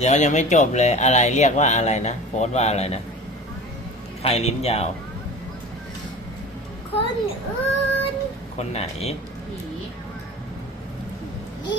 เดี๋ยวยังไม่จบเลยอะไรเรียกว่าอะไรนะโพสต์ว่าอะไรนะใครลิ้นยาว คนอื่น คนไหน ผีผี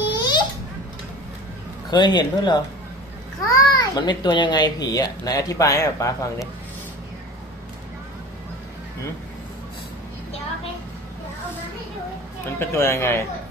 เคยเห็นด้วยเหรอคอยมันเป็นตัวยังไงผีอะไหนอธิบายให้ป๊าฟังดิหืมเดี๋ยวเอาไปเดี๋ยวเอามาให้ดูมันเป็นตัวยังไงไปเจอสมุด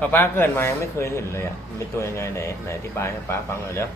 ป๊าป๊าเกิดมายังไม่เคยเห็นเลยอะมันเป็นตัวยังไงไหนไหนอธิบายให้ป๊าฟังหน่อยเดี๋ยว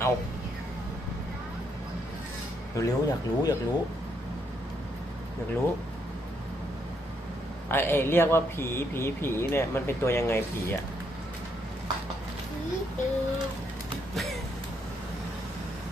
เอาเร็วๆอยากรู้อยากรู้ อยากรู้ไอไอเรียกว่าผีผีผีเนี่ยมันเป็นตัวยังไงผีอะผีปี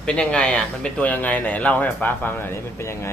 เป็นยังไงอะ มันเป็นตัวยังไงไหนเล่าให้ป๊าฟังหน่อยดิมันเป็นยังไง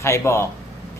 ใครบอก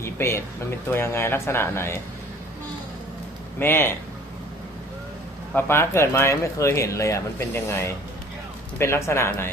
ผีเปรตมันเป็นตัวยังไงลักษณะไหน แม่แม่ป๊าป๊าเกิดมายังไม่เคยเห็นเลยอะ มันเป็นยังไง มันเป็นลักษณะไหน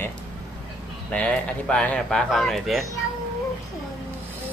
ไหนอธิบายให้ป๊าฟังหน่อยสิเจ้าเห็นเอ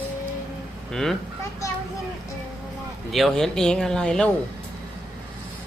งหืมก็เจ้าเห็นเองแหละเดี๋ยวเห็นเองอะไรเล่า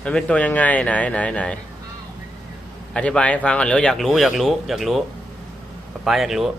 มันเป็นตัวยังไงไหนไหนไหน อธิบายให้ฟังก่อนเร็วอยากรู้อยากรู้ อยากรู้ป๊าป๊าอยากรู้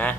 ฮะ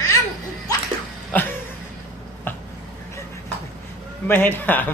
ถามอีกจ้ะ ไม่ให้ถาม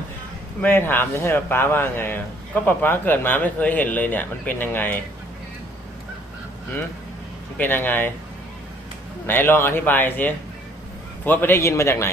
ไม่ให้ถามจะให้ป๊าป๊าว่าไงอะก็ป๊าป๊าเกิดมาไม่เคยเห็นเลยเนี่ย มันเป็นยังไงหืมมันเป็นยังไง ไหนลองอธิบายสิโพสต์ไปได้ยินมาจากไหน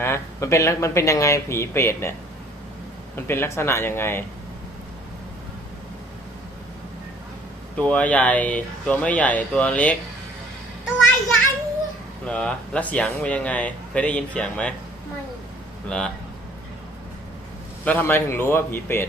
ฮะมันเป็นลักมันเป็นยังไงผีเปรตเนี่ย มันเป็นลักษณะยังไง ตัวใหญ่ ตัวไม่ใหญ่ตัวเล็ก ตัวใหญ่ เหรอ แล้วเสียงเป็นยังไง เคยได้ยินเสียงไหมไม่เหรอ แล้วทำไมถึงรู้ว่าผีเปรต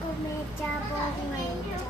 ก็แม่จะบอกไงจ้ะ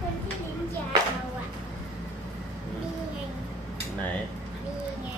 คนที่ลิ้นยาวอะนี่ไงไหน นี่ไง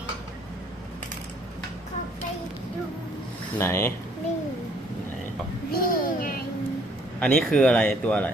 เข้าไปดูไหน นี่ไหน นี่ไง อันนี้คืออะไรตัวอะไร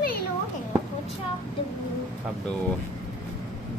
ไม่รู้เห็นเขาชอบดู ครับดู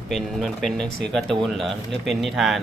เป็นมันเป็นหนังสือการ์ตูนเหรอหรือเป็นนิทาน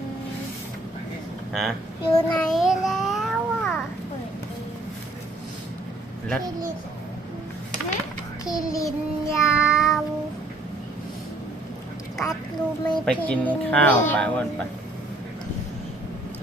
อืมฮะอยู่ไหนแล้วอะเปิดเองแล้วที่ลิ้นฮะที่ลิ้นยาวกัดรู้ไหมไปกินที่ลิ้ข้าวไปยอ้วนไป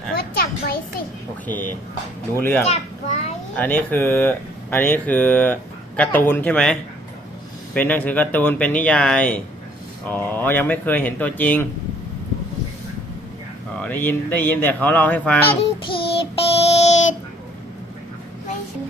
อะว่าจับไว้สิ โอเค รู้เรื่อง จับไว้ อันนี้คือ อันนี้คือการ์ตูนใช่ไหม เป็นหนังสือการ์ตูน เป็นนิยาย อ๋อ ยังไม่เคยเห็นตัวจริง อ๋อ ได้ยินได้ยินแต่เขาเล่าให้ฟัง เป็นผีเป็ดไม่ใช่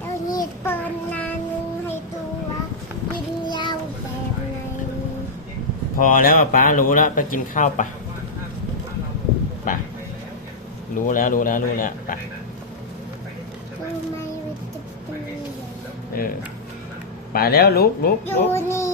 เอาหีดเปิดนานึงให้ดูว่ายินยาวแบบไหนพอแล้วอะป้ารู้แล้วไปกินข้าวปะปะรู้แล้วรู้แล้วรู้แล้วปะรู้ไหม เออ ไปแล้วลุกลุกอลุยู่กนี่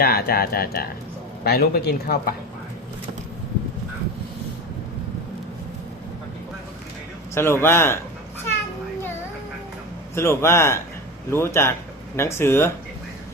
จ้าจ้าจ้าจ้าไปลุกไปกินข้าวปะสรุปว่าฉันเนอะสรุปว่ารู้จากหนังสือ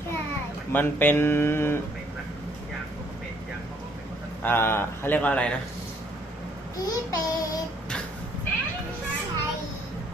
ใช่มันเป็นอ่าเขาเรียกว่าอะไรนะผีเป็ดใช่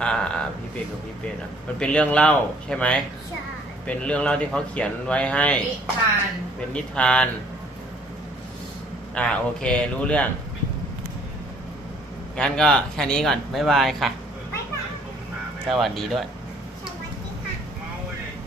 อ่าอ่าพี่เป็ดกับพี่เป็ดอะมันเป็นเรื่องเล่าใช่ไหม ใช่เป็นเรื่องเล่าที่เขาเขียนไว้ให้ นิทานเป็นนิทาน อ่าโอเค รู้เรื่อง งั้นก็แค่นี้ก่อน บ๊ายบายค่ะ ไปค่ะ สวัสดีด้วย